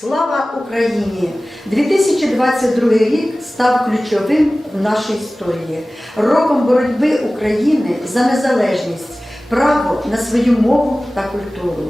Слава Україні! 2022 рік став ключовим в нашій історії, роком боротьби України за незалежність, право на свою мову та культуру.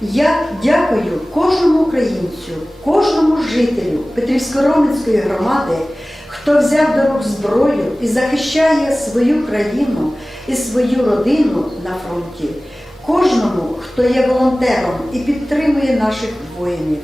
Я дякую кожному українцю, кожному жителю Петрівсько-Роменської громади, хто взяв до рук зброю і захищає свою країну і свою родину на фронті, кожному, хто є волонтером і підтримує наших воїнів,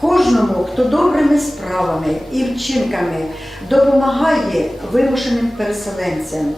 кожному, хто добрими справами і вчинками допомагає вимушеним переселенцям,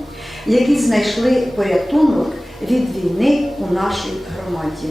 які знайшли порятунок від війни у нашій громаді.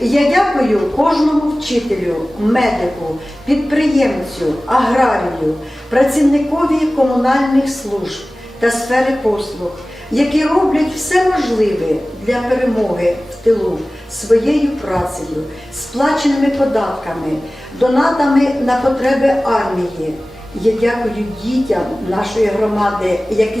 Я дякую кожному вчителю, медику, підприємцю, аграрію, працівникові комунальних служб та сфери послуг, які роблять все можливе для перемоги в тилу своєю працею, сплаченими податками, донатами на потреби армії. Я дякую дітям нашої громади, які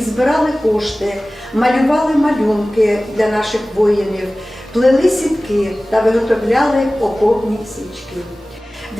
збирали кошти, малювали малюнки для наших воїнів, плели сітки та виготовляли окопні свічки.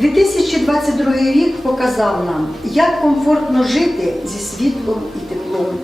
2022 рік показав нам, як комфортно жити зі світлом і теплом,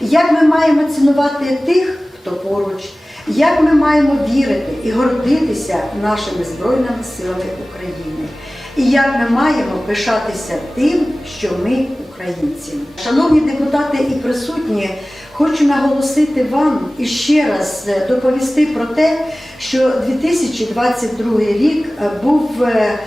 як ми маємо цінувати тих, хто поруч, як ми маємо вірити і гордитися нашими Збройними силами України, і як ми маємо пишатися тим, що ми українці. Шановні депутати і присутні, хочу наголосити вам і ще раз е, доповісти про те, що 2022 рік е, був е,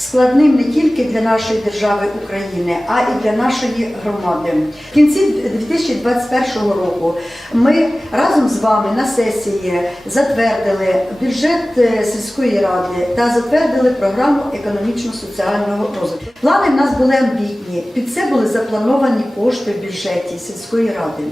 складним не тільки для нашої держави України, а і для нашої громади. В кінці 2021 року ми разом з вами на сесії затвердили бюджет е, сільської ради та затвердили програму економічно-соціального розвитку. Плани в нас були амбітні. Під це були заплановані кошти в бюджеті сільської ради.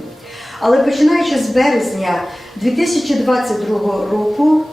Але починаючи з березня 2022 року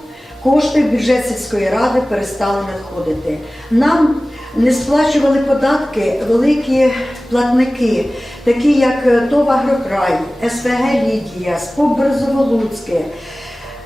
кошти в бюджет сільської ради перестали надходити. Нам не сплачували податки великі платники, такі як ТОВ «Агрокрай», СВГ Лідія, СПОБ Березоволуцьке.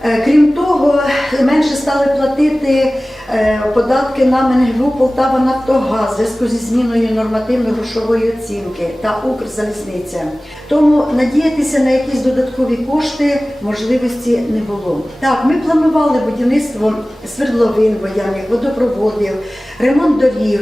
Е, Крім того, менше стали платити е, податки на МНГУ Полтава Нафтогаз зв'язку зі зміною нормативно-грошової оцінки та Укрзалізниця. Тому надіятися на якісь додаткові кошти можливості не було. Так, ми планували будівництво свердловин воєнних, водопроводів, ремонт доріг.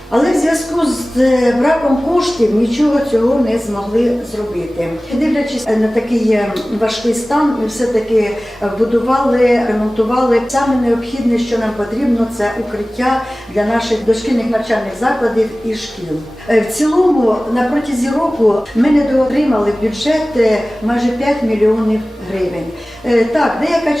Але в зв'язку з е, браком коштів нічого цього не змогли зробити. Дивлячись на такий е, важкий стан, ми все-таки будували, ремонтували. Саме необхідне, що нам потрібно, це укриття для наших дошкільних навчальних закладів і шкіл. Е, В цілому, на протязі року ми не доотримали бюджет е, майже 5 мільйонів гривень. Е, Так, деяка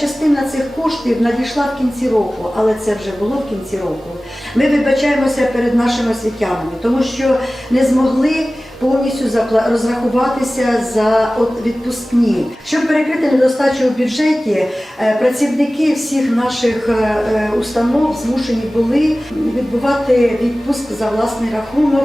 частина цих коштів надійшла в кінці року, але це вже було в кінці року. Ми вибачаємося перед нашими освітянами, тому що не змогли повністю розрахуватися за відпускні. Щоб перекрити недостачу в бюджеті, е, працівники всіх наших е, е, установ змушені були відбувати відпуск за власний рахунок.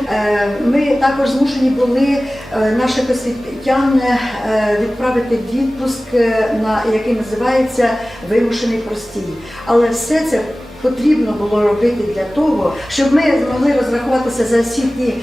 Ми також змушені були наших освітян відправити відпуск, на який називається вимушений простій. Але все це потрібно було робити для того, щоб ми змогли розрахуватися за всі ті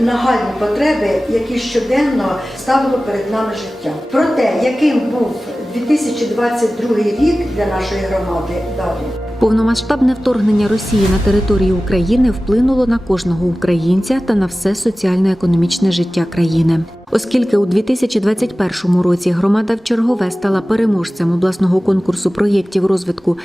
нагальні потреби, які щоденно ставило перед нами життя. Про те, яким був 2022 рік для нашої громади далі. Повномасштабне вторгнення Росії на територію України вплинуло на кожного українця та на все соціально-економічне життя країни. Оскільки у 2021 році громада в чергове стала переможцем обласного конкурсу проєктів розвитку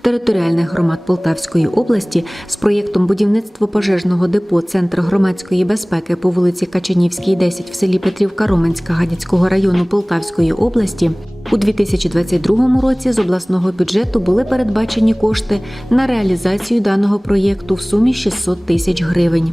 територіальних громад Полтавської області з проєктом будівництво пожежного депо Центр громадської безпеки по вулиці Качанівській, 10 в селі Петрівка Роменська Гадяцького району Полтавської області, у 2022 році з обласного бюджету були передбачені кошти на реалізацію даного проєкту в сумі 600 тисяч гривень.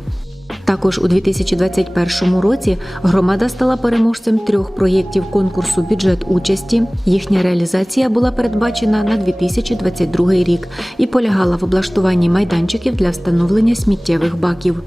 Також у 2021 році громада стала переможцем трьох проєктів конкурсу бюджет участі. Їхня реалізація була передбачена на 2022 рік і полягала в облаштуванні майданчиків для встановлення сміттєвих баків.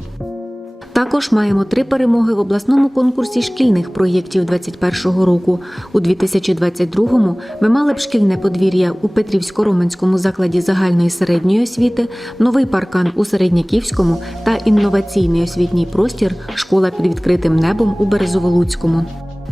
Так, Також маємо три перемоги в обласному конкурсі шкільних проєктів 2021 року. У 2022-му ми мали б шкільне подвір'я у Петрівсько-Роменському закладі загальної середньої освіти, новий паркан у Середняківському та інноваційний освітній простір школа під відкритим небом у Березоволуцькому.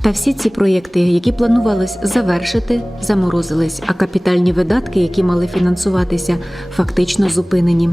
Та всі ці проєкти, які планувалось завершити, заморозились, а капітальні видатки, які мали фінансуватися, фактично зупинені.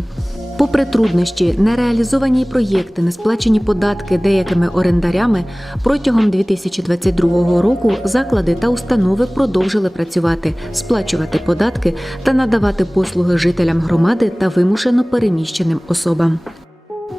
Попри труднощі, нереалізовані проєкти, несплачені податки деякими орендарями, протягом 2022 року заклади та установи продовжили працювати, сплачувати податки та надавати послуги жителям громади та вимушено переміщеним особам.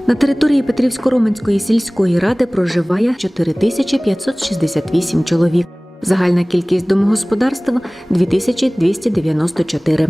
На території Петрівсько-Роменської сільської ради проживає 4568 чоловік. Загальна кількість домогосподарств 2294.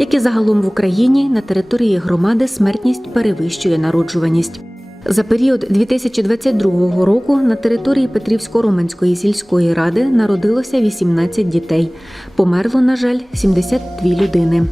Як і загалом в Україні, на території громади смертність перевищує народжуваність. За період 2022 року на території Петрівсько-Роменської сільської ради народилося 18 дітей. Померло, на жаль, 72 людини.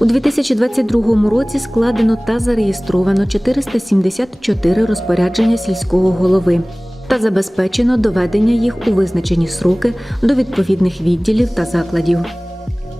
У 2022 році складено та зареєстровано 474 розпорядження сільського голови та забезпечено доведення їх у визначені сроки до відповідних відділів та закладів.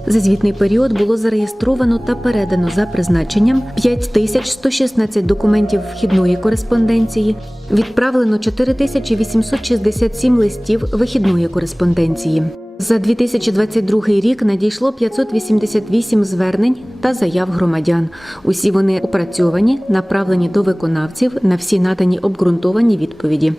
За звітний період було зареєстровано та передано за призначенням 5116 документів вхідної кореспонденції, відправлено 4867 листів вихідної кореспонденції. За 2022 рік надійшло 588 звернень та заяв громадян. Усі вони опрацьовані, направлені до виконавців на всі надані обґрунтовані відповіді.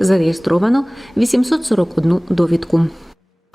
Зареєстровано 841 довідку.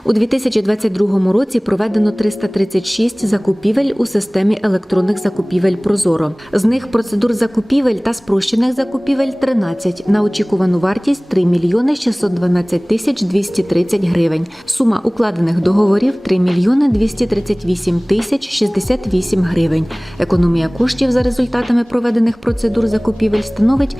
У 2022 році проведено 336 закупівель у системі електронних закупівель Прозоро. З них процедур закупівель та спрощених закупівель 13 на очікувану вартість 3 мільйони 612 тисяч 230 гривень. Сума укладених договорів 3 мільйони 238 тисяч 68 гривень. Економія коштів за результатами проведених процедур закупівель становить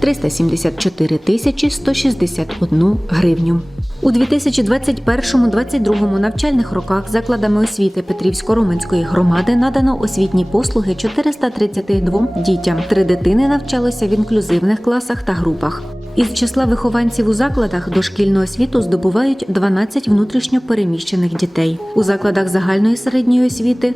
374 тисячі 161 гривню. У 2021-2022 навчальних роках закладами освіти Петрівсько-Роменської громади надано освітні послуги 432 дітям. Три дитини навчалися в інклюзивних класах та групах. Із числа вихованців у закладах дошкільну освіту здобувають 12 внутрішньо переміщених дітей. У закладах загальної середньої освіти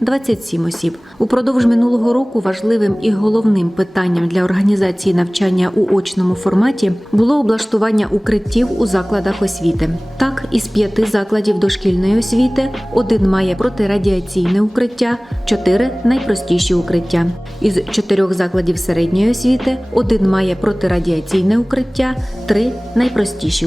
27 осіб. Упродовж минулого року важливим і головним питанням для організації навчання у очному форматі було облаштування укриттів у закладах освіти. Так, із п'яти закладів дошкільної освіти один має протирадіаційне укриття, чотири найпростіші укриття. Із чотирьох закладів середньої освіти один має протирадіаційне укриття, три найпростіші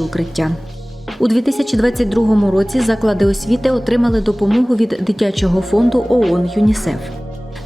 укриття. У 2022 році заклади освіти отримали допомогу від дитячого фонду ООН ЮНІСЕФ.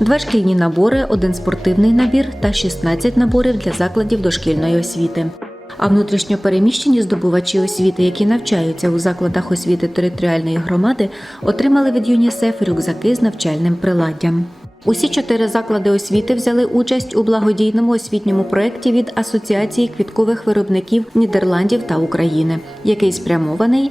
Два шкільні набори, один спортивний набір та 16 наборів для закладів дошкільної освіти. А внутрішньо переміщені здобувачі освіти, які навчаються у закладах освіти територіальної громади, отримали від ЮНІСЕФ рюкзаки з навчальним приладдям. Усі чотири заклади освіти взяли участь у благодійному освітньому проєкті від Асоціації квіткових виробників Нідерландів та України, який спрямований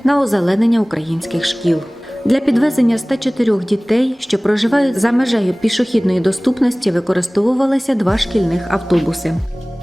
на озеленення українських шкіл. Для підвезення 104 дітей, що проживають за межею пішохідної доступності, використовувалися два шкільних автобуси.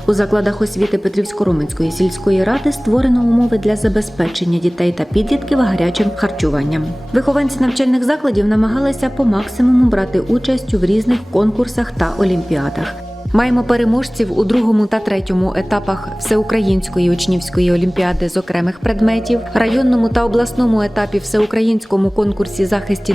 У закладах освіти Петрівсько-Роменської сільської ради створено умови для забезпечення дітей та підлітків гарячим харчуванням. Вихованці навчальних закладів намагалися по максимуму брати участь у різних конкурсах та олімпіадах. Маємо переможців у другому та третьому етапах всеукраїнської учнівської олімпіади з окремих предметів, районному та обласному етапі всеукраїнському конкурсі захисті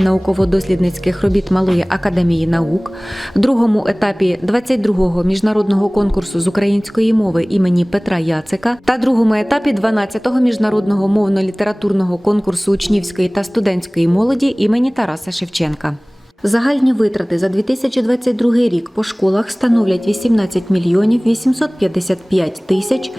науково-дослідницьких робіт Малої академії наук, другому етапі 22-го міжнародного конкурсу з української мови імені Петра Яцика та другому етапі 12-го міжнародного мовно-літературного конкурсу учнівської та студентської молоді імені Тараса Шевченка. Загальні витрати за 2022 рік по школах становлять 18 мільйонів 855 тисяч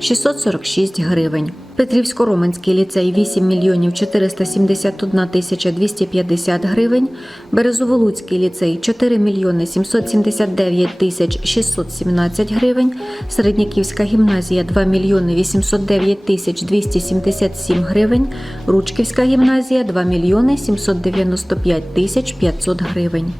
646 гривень. Петрівсько-Роменський ліцей 8 мільйонів 471 тисяча 250 гривень, Березоволуцький ліцей 4 мільйони 779 тисяч 617 гривень, Середняківська гімназія 2 мільйони 809 тисяч 277 гривень, Ручківська гімназія 2 мільйони 795 тисяч 500 гривень.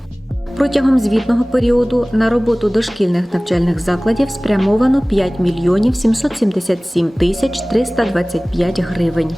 Протягом звітного періоду на роботу дошкільних навчальних закладів спрямовано 5 мільйонів 777 тисяч 325 гривень.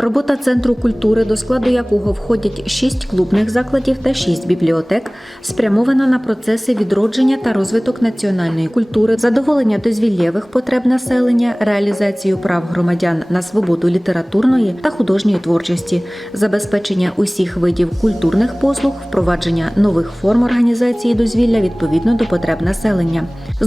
Робота центру культури, до складу якого входять 6 клубних закладів та 6 бібліотек, спрямована на процеси відродження та розвиток національної культури, задоволення дозвіллєвих потреб населення, реалізацію прав громадян на свободу літературної та художньої творчості, забезпечення усіх видів культурних послуг, впровадження нових форм організації дозвілля відповідно до потреб населення, з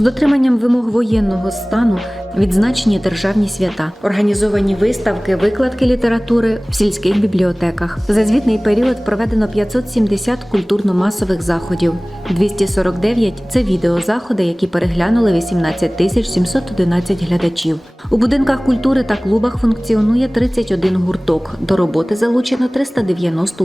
дотриманням вимог воєнного стану відзначені державні свята, організовані виставки, викладки літератури в сільських бібліотеках. За звітний період проведено 570 культурно-масових заходів. 249 – це відеозаходи, які переглянули 18 тисяч 711 глядачів. У будинках культури та клубах функціонує 31 гурток. До роботи залучено 390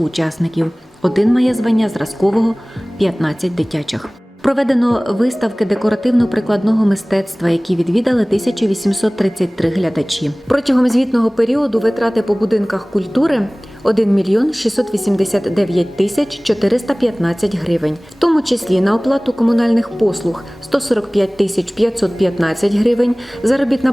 учасників. Один має звання зразкового, 15 дитячих. Проведено виставки декоративно-прикладного мистецтва, які відвідали 1833 глядачі. Протягом звітного періоду витрати по будинках культури 1 мільйон 689 тисяч 415 гривень, в тому числі на оплату комунальних послуг 145 тисяч 515 гривень, заробітна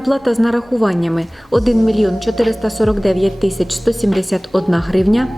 плата з нарахуваннями 1 мільйон 449 тисяч 171 гривня,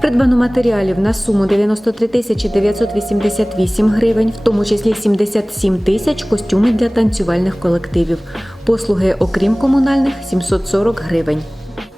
Придбано матеріалів на суму 93 тисячі 988 гривень, в тому числі 77 тисяч костюми для танцювальних колективів. Послуги, окрім комунальних, 740 гривень.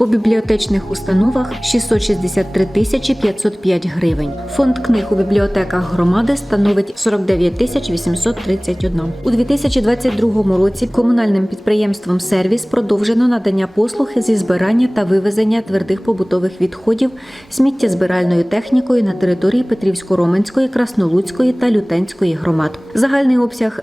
По бібліотечних установах 663 тисячі 505 гривень. Фонд книг у бібліотеках громади становить 49 тисяч 831. У 2022 році комунальним підприємством Сервіс продовжено надання послуг зі збирання та вивезення твердих побутових відходів сміттєзбиральною технікою на території Петрівсько-Роменської, Краснолуцької та Лютенської громад. Загальний обсяг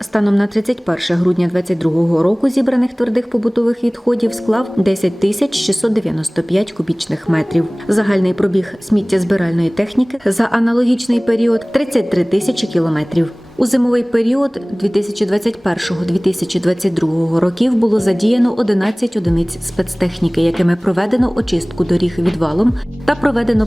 станом на 31 грудня 2022 року зібраних твердих побутових відходів склав 10 тисяч 695 кубічних метрів. Загальний пробіг сміттєзбиральної техніки за аналогічний період 33 тисячі кілометрів. У зимовий період 2021-2022 років було задіяно 11 одиниць спецтехніки, якими проведено очистку доріг відвалом та проведено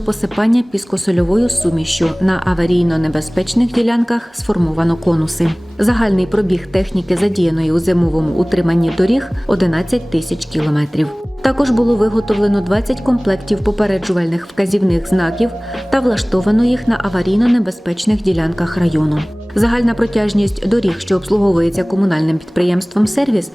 посипання піскосольовою сумішшю. На аварійно-небезпечних ділянках сформовано конуси. Загальний пробіг техніки, задіяної у зимовому утриманні доріг 11 тисяч кілометрів. Також було виготовлено 20 комплектів попереджувальних вказівних знаків та влаштовано їх на аварійно-небезпечних ділянках району. Загальна протяжність доріг, що обслуговується комунальним підприємством Сервіс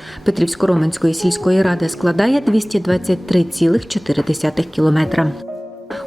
Петрівсько-Роменської сільської ради, складає 223,4 кілометра.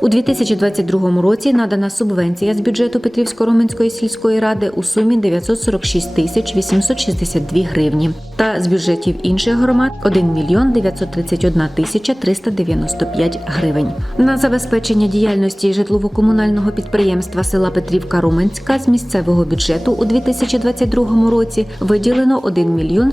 У 2022 році надана субвенція з бюджету Петрівсько-Роменської сільської ради у сумі 946 тисяч 862 гривні та з бюджетів інших громад 1 мільйон 931 тисяча 395 гривень. На забезпечення діяльності житлово-комунального підприємства села Петрівка Роменська з місцевого бюджету у 2022 році виділено 1 мільйон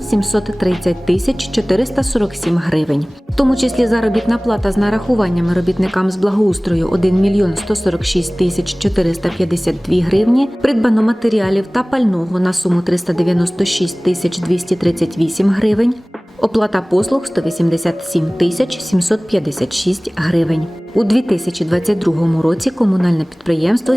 730 тисяч 447 гривень, в тому числі заробітна плата з нарахуваннями робітникам з благоустрою 1 мільйон 146 тисяч 452 гривні, придбано матеріалів та пального на суму 396 тисяч 238 гривень, оплата послуг 187 тисяч 756 гривень. У 2022 році комунальне підприємство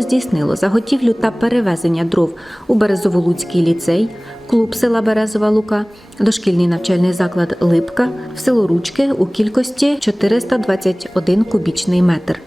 здійснило заготівлю та перевезення дров у Березоволуцький ліцей, клуб села Березова Лука, дошкільний навчальний заклад Липка, в село Ручки у кількості 421 кубічний метр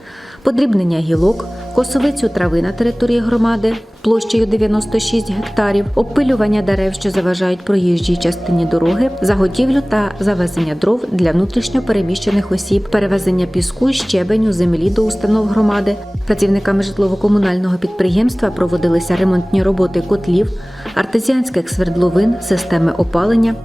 подрібнення гілок, косовицю трави на території громади площею 96 гектарів, опилювання дерев, що заважають проїжджій частині дороги, заготівлю та завезення дров для внутрішньо переміщених осіб, перевезення піску, щебеню, землі до установ громади. Працівниками житлово-комунального підприємства проводилися ремонтні роботи котлів, артезіанських свердловин, системи опалення.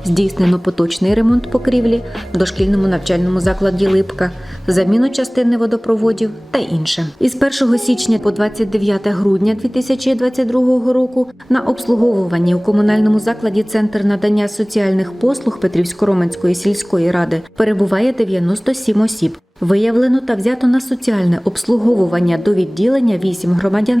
Здійснено поточний ремонт покрівлі в дошкільному навчальному закладі Липка, заміну частини водопроводів та інше. Із 1 січня по 29 грудня 2022 року на обслуговуванні у комунальному закладі Центр надання соціальних послуг Петрівсько-Роменської сільської ради перебуває 97 осіб. Виявлено та взято на соціальне обслуговування до відділення 8 громадян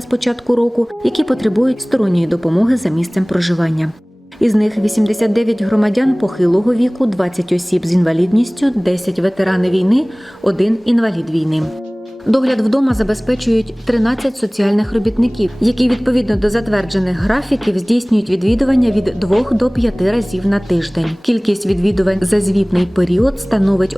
з початку року, які потребують сторонньої допомоги за місцем проживання. Із них 89 громадян похилого віку, 20 осіб з інвалідністю, 10 ветерани війни, 1 інвалід війни. Догляд вдома забезпечують 13 соціальних робітників, які відповідно до затверджених графіків здійснюють відвідування від 2 до 5 разів на тиждень. Кількість відвідувань за звітний період становить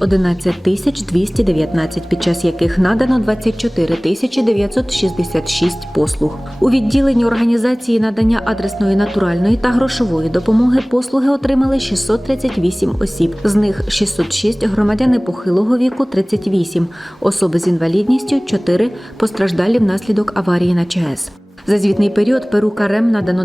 11 тисяч 219, під час яких надано 24 тисячі 966 послуг. У відділенні організації надання адресної натуральної та грошової допомоги послуги отримали 638 осіб. З них 606 громадяни похилого віку 38, особи з інвалідністю 4, постраждалі внаслідок аварії на ЧАЕС. За звітний період перукарем надано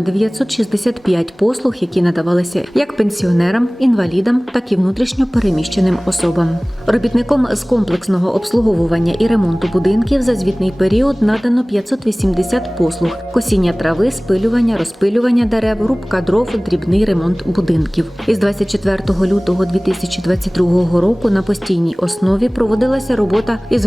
965 послуг, які надавалися як пенсіонерам, інвалідам, так і внутрішньо переміщеним особам. Робітником з комплексного обслуговування і ремонту будинків за звітний період надано 580 послуг: косіння трави, спилювання, розпилювання дерев, рубка дров, дрібний ремонт будинків. Із 24 лютого 2022 року на постійній основі проводилася робота із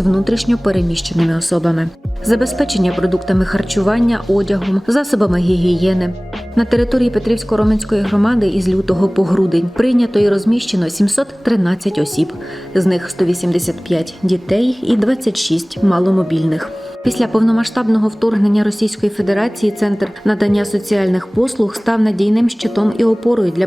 внутрішньо переміщеними особами. Забезпечення продуктами харчування, одягом, засобами гігієни. На території Петрівсько-Роменської громади із лютого по грудень прийнято і розміщено 713 осіб, з них 185 дітей і 26 маломобільних. Після повномасштабного вторгнення Російської Федерації центр надання соціальних послуг став надійним щитом і опорою для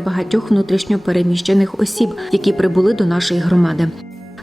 багатьох внутрішньо переміщених осіб, які прибули до нашої громади.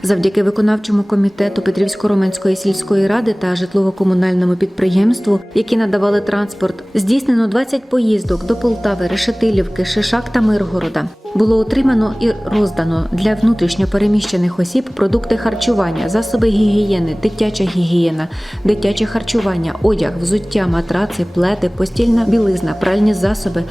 Завдяки виконавчому комітету Петрівсько-Роменської сільської ради та житлово-комунальному підприємству, які надавали транспорт, здійснено 20 поїздок до Полтави, Решетилівки, Шишак та Миргорода. Було отримано і роздано для внутрішньо переміщених осіб продукти харчування, засоби гігієни, дитяча гігієна, дитяче харчування, одяг, взуття, матраци, плети, постільна білизна, пральні засоби,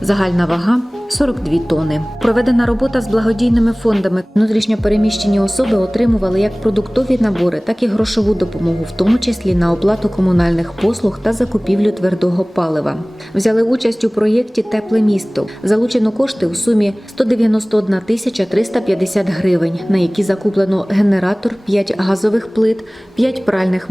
загальна вага 42 тони. Проведена робота з благодійними фондами. Внутрішньо переміщені особи отримували як продуктові набори, так і грошову допомогу, в тому числі на оплату комунальних послуг та закупівлю твердого палива. Взяли участь у проєкті Тепле місто. Залучено кошти у сумі 191 тисяча 350 гривень, на які закуплено генератор, 5 газових плит, 5 пральних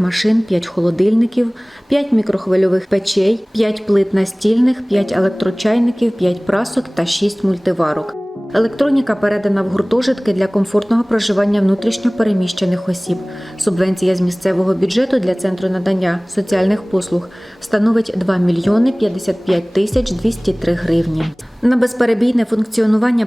машин, 5 холодильників, 5 мікрохвильових печей, 5 плит настільних, 5 електрочайників, 5 прасок та 6 мультиварок. Електроніка передана в гуртожитки для комфортного проживання внутрішньо переміщених осіб. Субвенція з місцевого бюджету для центру надання соціальних послуг становить 2 мільйони 55 тисяч 203 гривні. На безперебійне функціонування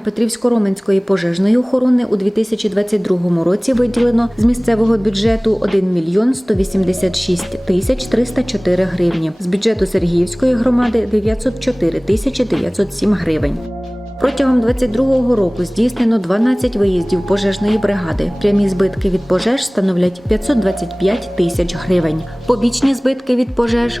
Петрівсько-Роменської пожежної охорони у 2022 році виділено з місцевого бюджету 1 мільйон 186 тисяч 304 гривні. З бюджету Сергіївської громади 904 тисячі 907 гривень. Протягом 22-го року здійснено 12 виїздів пожежної бригади. Прямі збитки від пожеж становлять 525 тисяч гривень. Побічні збитки від пожеж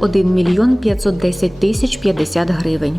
1 мільйон 510 тисяч 50 гривень.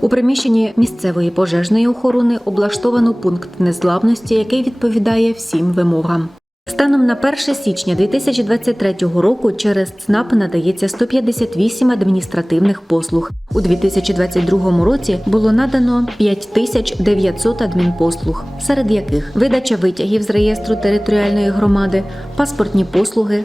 У приміщенні місцевої пожежної охорони облаштовано пункт незглавності, який відповідає всім вимогам. Станом на 1 січня 2023 року через ЦНАП надається 158 адміністративних послуг. У 2022 році було надано 5900 адмінпослуг, серед яких видача витягів з реєстру територіальної громади, паспортні послуги,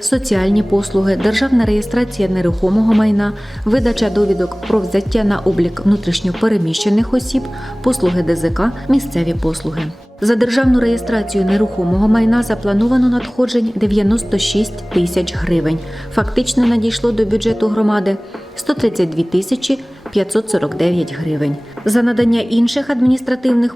соціальні послуги, державна реєстрація нерухомого майна, видача довідок про взяття на облік внутрішньо переміщених осіб, послуги ДЗК, місцеві послуги. За державну реєстрацію нерухомого майна заплановано надходжень 96 тисяч гривень. Фактично надійшло до бюджету громади 132 тисячі 549 гривень. За надання інших адміністративних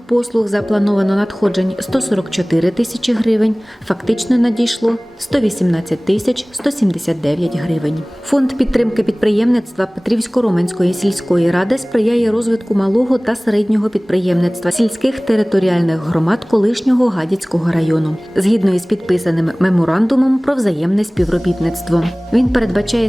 послуг заплановано надходжень 144 тисячі гривень. Фактично надійшло 118 тисяч 179 гривень. Фонд підтримки підприємництва Петрівсько-Роменської сільської ради сприяє розвитку малого та середнього підприємництва сільських територіальних громад колишнього Гадяцького району, згідно із підписаним меморандумом про взаємне співробітництво. Він передбачає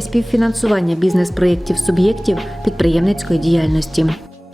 співфінансування бізнес-проєктів суб'єктів підприємницької діяльності.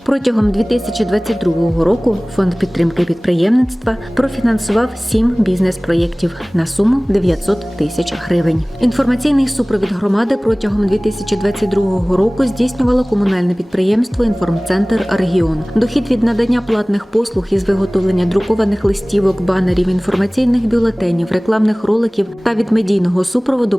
Протягом 2022 року фонд підтримки підприємництва профінансував сім бізнес-проєктів на суму 900 тисяч гривень. Інформаційний супровід громади протягом 2022 року здійснювало комунальне підприємство Інформцентр Регіон. Дохід від надання платних послуг із виготовлення друкованих листівок, банерів, інформаційних бюлетенів, рекламних роликів та від медійного супроводу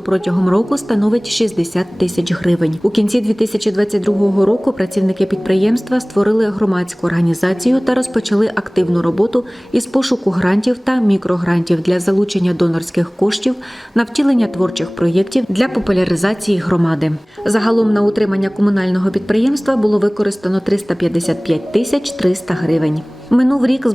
протягом року становить 60 тисяч гривень. У кінці 2022 року працівники підприємства створили створили громадську організацію та розпочали активну роботу із пошуку грантів та мікрогрантів для залучення донорських коштів на втілення творчих проєктів для популяризації громади. Загалом на утримання комунального підприємства було використано 355 тисяч 300 гривень. Минув рік з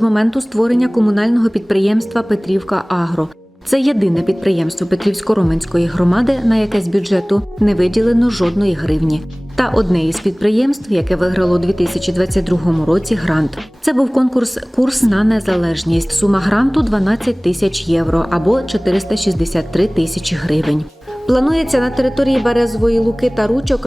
моменту створення комунального підприємства Петрівка Агро. Це єдине підприємство Петрівсько-Роменської громади, на яке з бюджету не виділено жодної гривні. Та одне із підприємств, яке виграло у 2022 році грант. Це був конкурс Курс на незалежність. Сума гранту 12 тисяч євро або 463 тисячі гривень. Планується на території Березової луки та ручок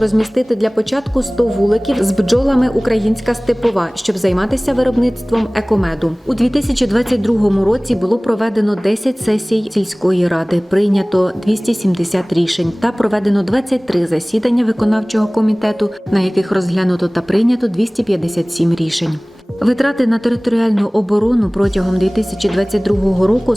розмістити для початку 100 вуликів з бджолами Українська степова, щоб займатися виробництвом екомеду. У 2022 році було проведено 10 сесій сільської ради, прийнято 270 рішень та проведено 23 засідання виконавчого комітету, на яких розглянуто та прийнято 257 рішень. Витрати на територіальну оборону протягом 2022 року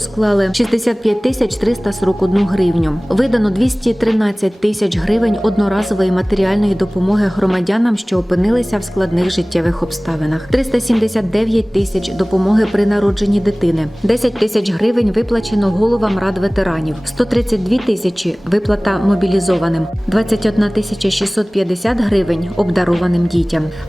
склали 65 тисяч 341 гривню. Видано 213 тисяч гривень одноразової матеріальної допомоги громадянам, що опинилися в складних життєвих обставинах. 379 тисяч допомоги при народженні дитини. 10 тисяч гривень виплачено головам рад ветеранів. 132 тисячі виплата мобілізованим. 21 тисяча 650 гривень обдарованим дітям.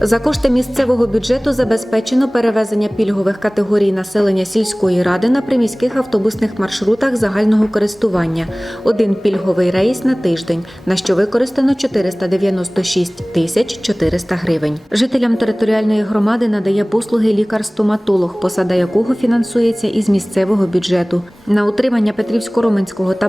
За кошти місцевого бюджету забезпечено перевезення пільгових категорій населення сільської ради на приміських автобусних маршрутах загального користування. Один пільговий рейс на тиждень, на що використано 496 тисяч 400 гривень. Жителям територіальної громади надає послуги лікар-стоматолог, посада якого фінансується із місцевого бюджету. На утримання Петрівсько-Роменського та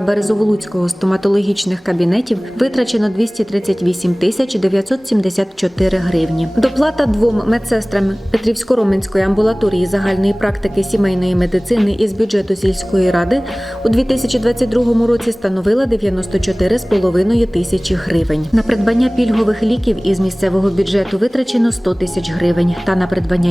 Березоволуцького стоматологічних кабінетів витрачено 238 тисяч 974 гривні. Доплата двом медсестрам Петрівсько-Роменської амбулаторії загальної практики сімейної медицини із бюджету сільської ради у 2022 році становила 94,5 тисячі гривень. На придбання пільгових ліків із місцевого бюджету витрачено 100 тисяч гривень та на придбання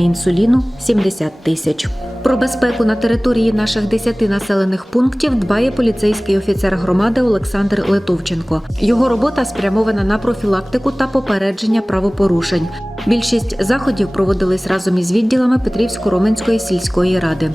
інсуліну 70 тисяч. Про безпеку на території наших 10 населених пунктів дбає поліцейський офіцер громади Олександр Литовченко. Його робота спрямована на профілактику та попередження правопорушень. Більшість заходів проводились разом із відділами Петрівсько-Роменської сільської ради.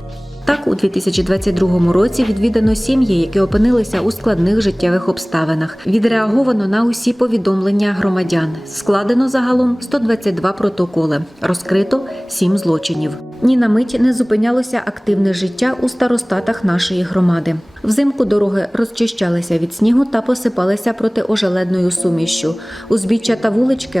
Так, у 2022 році відвідано сім'ї, які опинилися у складних життєвих обставинах. Відреаговано на усі повідомлення громадян. Складено загалом 122 протоколи, розкрито 7 злочинів. Ні на мить не зупинялося активне життя у старостатах нашої громади. Взимку дороги розчищалися від снігу та посипалися протиожеледною сумішшю. Узбіччя та вулички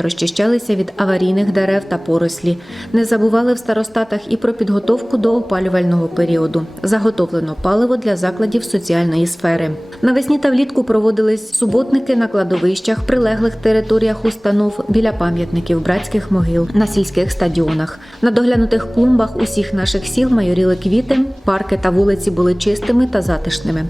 розчищалися від аварійних дерев та порослі. Не забували в старостатах і про підготовку до опалювального періоду. Заготовлено паливо для закладів соціальної сфери. Навесні та влітку проводились суботники на кладовищах, прилеглих територіях установ біля пам'ятників братських могил, на сільських стадіонах. На доглянутих клумбах усіх наших сіл майоріли квіти, парки та вулиці були чистими та затишними.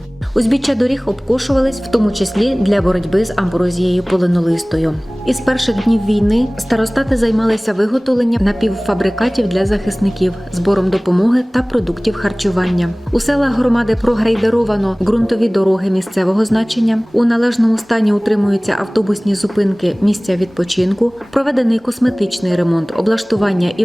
Узбіччя доріг обкошувались, в тому числі для боротьби з амброзією полинолистою. Із перших днів війни старостати займалися виготовленням напівфабрикатів для захисників, збором допомоги та продуктів харчування. У селах громади прогрейдеровано ґрунтові дороги місцевого значення. У належному стані утримуються автобусні зупинки, місця відпочинку, проведений косметичний ремонт, облаштування і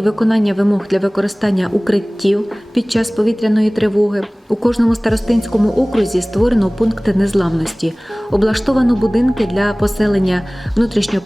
виконання вимог для використання укриттів під час повітряної тривоги. У кожному старостинському окрузі створено пункти незламності, облаштовано будинки для поселення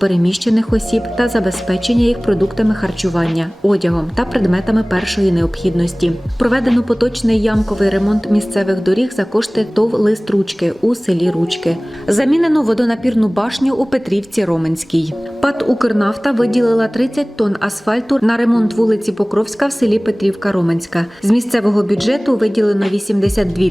внутрішньопереміщених осіб та забезпечення їх продуктами харчування, одягом та предметами першої необхідності. Проведено поточний ямковий ремонт місцевих доріг за кошти ТОВ «Лист Ручки» у селі Ручки. Замінено водонапірну башню у Петрівці Роменській. ПАТ «Укрнафта» виділила 30 тонн асфальту на ремонт вулиці Покровська в селі Петрівка Роменська. З місцевого бюджету виділено 82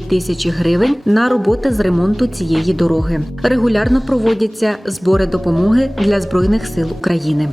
тисячі гривень на роботи з ремонту цієї дороги. Регулярно проводяться збори допомоги збройних сил України.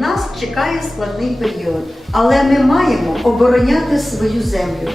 Нас чекає складний період, але ми маємо обороняти свою землю,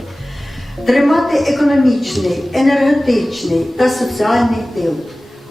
тримати економічний, енергетичний та соціальний тил.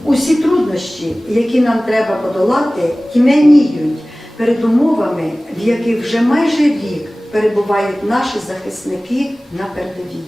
Усі труднощі, які нам треба подолати, тьмяніють перед умовами, в яких вже майже рік перебувають наші захисники на передовій.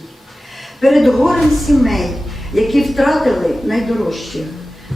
Перед горем сімей, які втратили найдорожчих.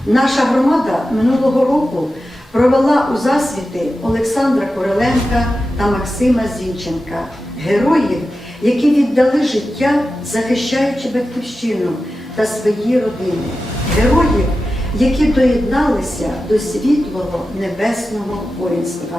Наша громада минулого року провела у засвіти Олександра Короленка та Максима Зінченка, героїв, які віддали життя, захищаючи батьківщину та свої родини, героїв, які доєдналися до світлого небесного воїнства.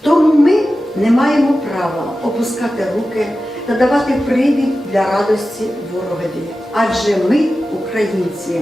Тому ми не маємо права опускати руки та давати привід для радості ворогові. Адже ми, українці,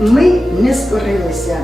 ми не скорилися.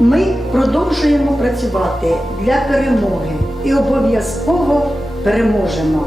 Ми продовжуємо працювати для перемоги і обов'язково переможемо.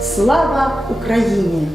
Слава Україні!